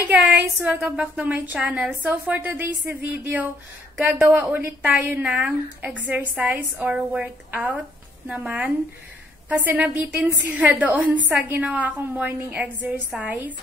Hi guys! Welcome back to my channel. So for today's video, gagawa ulit tayo ng exercise or workout naman. Kasi nabitin sila doon sa ginawa kong morning exercise.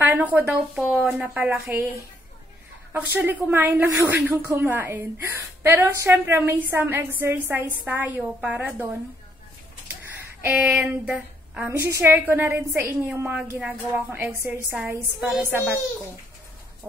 Paano ko daw po napalaki? Actually, kumain lang ako ng kumain. Pero syempre, may some exercise tayo para doon. And Um, isi-share ko na rin sa inyo yung mga ginagawa kong exercise para sa bat ko.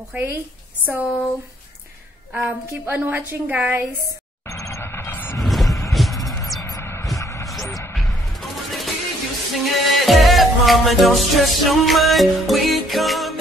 Okay? So, um, keep on watching guys. Mama, don't stress your mind. We come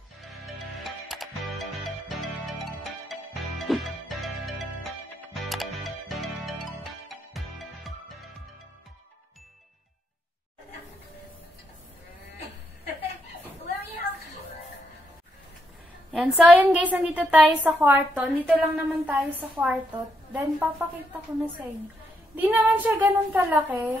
Yan. So, ayun guys, nandito tayo sa kwarto. Dito lang naman tayo sa kwarto. Then, papakita ko na sa inyo. Di naman siya ganun kalaki.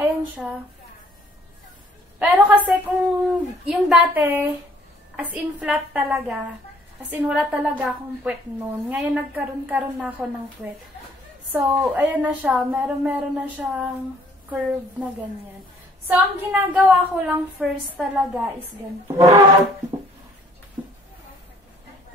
Ayan siya. Pero kasi kung yung dati, as in flat talaga, as in wala talaga akong puwet noon. Ngayon, nagkaroon-karoon na ako ng puwet. So, ayan na siya. Meron-meron na siyang curve na ganyan. So, ang ginagawa ko lang first talaga is ganito.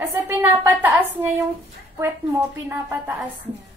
Kasi pinapataas niya yung puwet mo, pinapataas niya.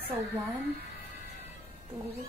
So, one, two,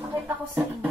Nakita ko sa inyo.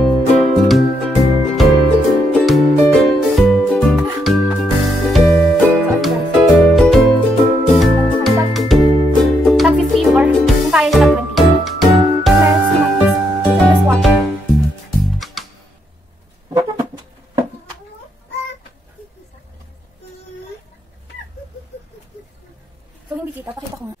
Kung hindi kita, pakita ko nga.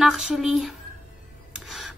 Actually.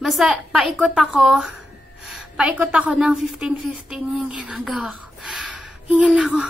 Basta, paikot ako. Paikot ako ng 15-15 yung ginagawa ko. Hingal ako.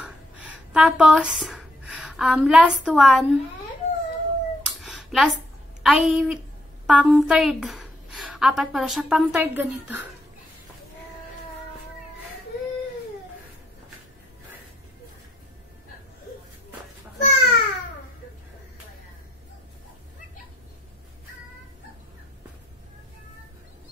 Tapos, um, last one, last, ay, pang third. Apat pala siya. Pang third ganito.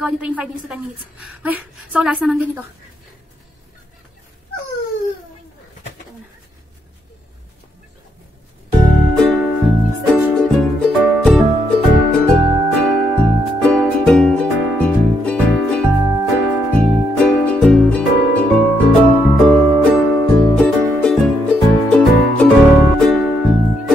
Magagawa nito in 5 minutes to 10 minutes. Okay, so last naman ganito.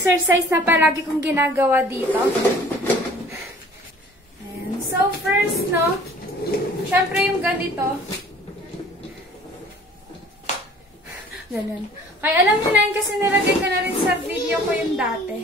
Exercise na palagi kong ginagawa dito. Ayan. So, first, no, syempre yung ganito, Ganun. Kaya alam niyo na yun kasi nilagay ko na rin sa video ko yung dati.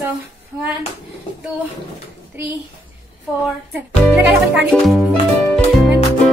So, 1, 2, 3, 4, 7. Nilagay ako yung tali.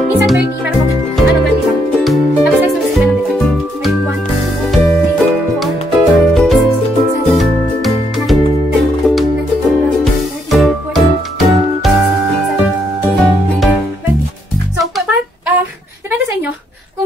Minsan 30, meron ko, ano, 20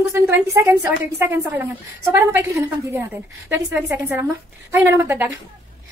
gusto niyo 20 seconds or 30 seconds, okay lang yan. So, para mapaikli lang itong video natin. 20 to 20 seconds na lang, no? Kayo na lang magdagdag.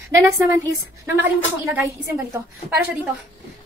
The next naman is, nang nakalimutan kong ilagay, is yung ganito. Para siya dito.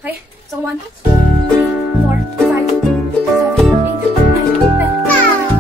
Okay? So, 1, 2, 3, 4, 5, 6, 7, 8, 9, 10, 11,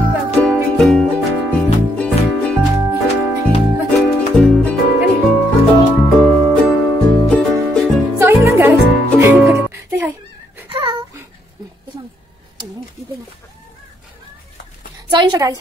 12, 13, So, ayun siya guys.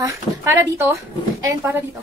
Ah, para dito, and para dito.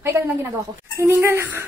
Kaya ganun lang ginagawa ko. Hiningal ako.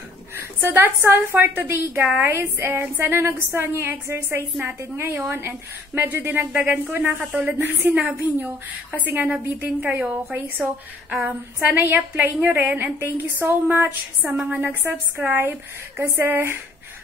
So, that's all for today, guys. And sana nagustuhan niyo yung exercise natin ngayon. And medyo dinagdagan ko na katulad ng sinabi nyo. Kasi nga nabitin kayo. Okay, so, um, sana i-apply nyo rin. And thank you so much sa mga nag-subscribe. Kasi,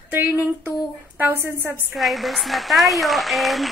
turning 2,000 subscribers na tayo. And,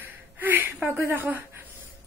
ay, pagod ako.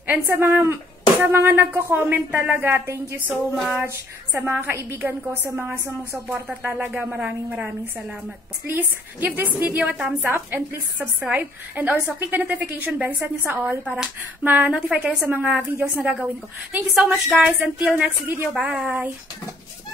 And sa mga sa mga nagko-comment talaga, thank you so much. Sa mga kaibigan ko, sa mga sumusuporta talaga, maraming maraming salamat po. Please, give this video a thumbs up and please subscribe. And also, click the notification bell, set nyo sa all para ma-notify kayo sa mga videos na gagawin ko. Thank you so much guys. Until next video, bye!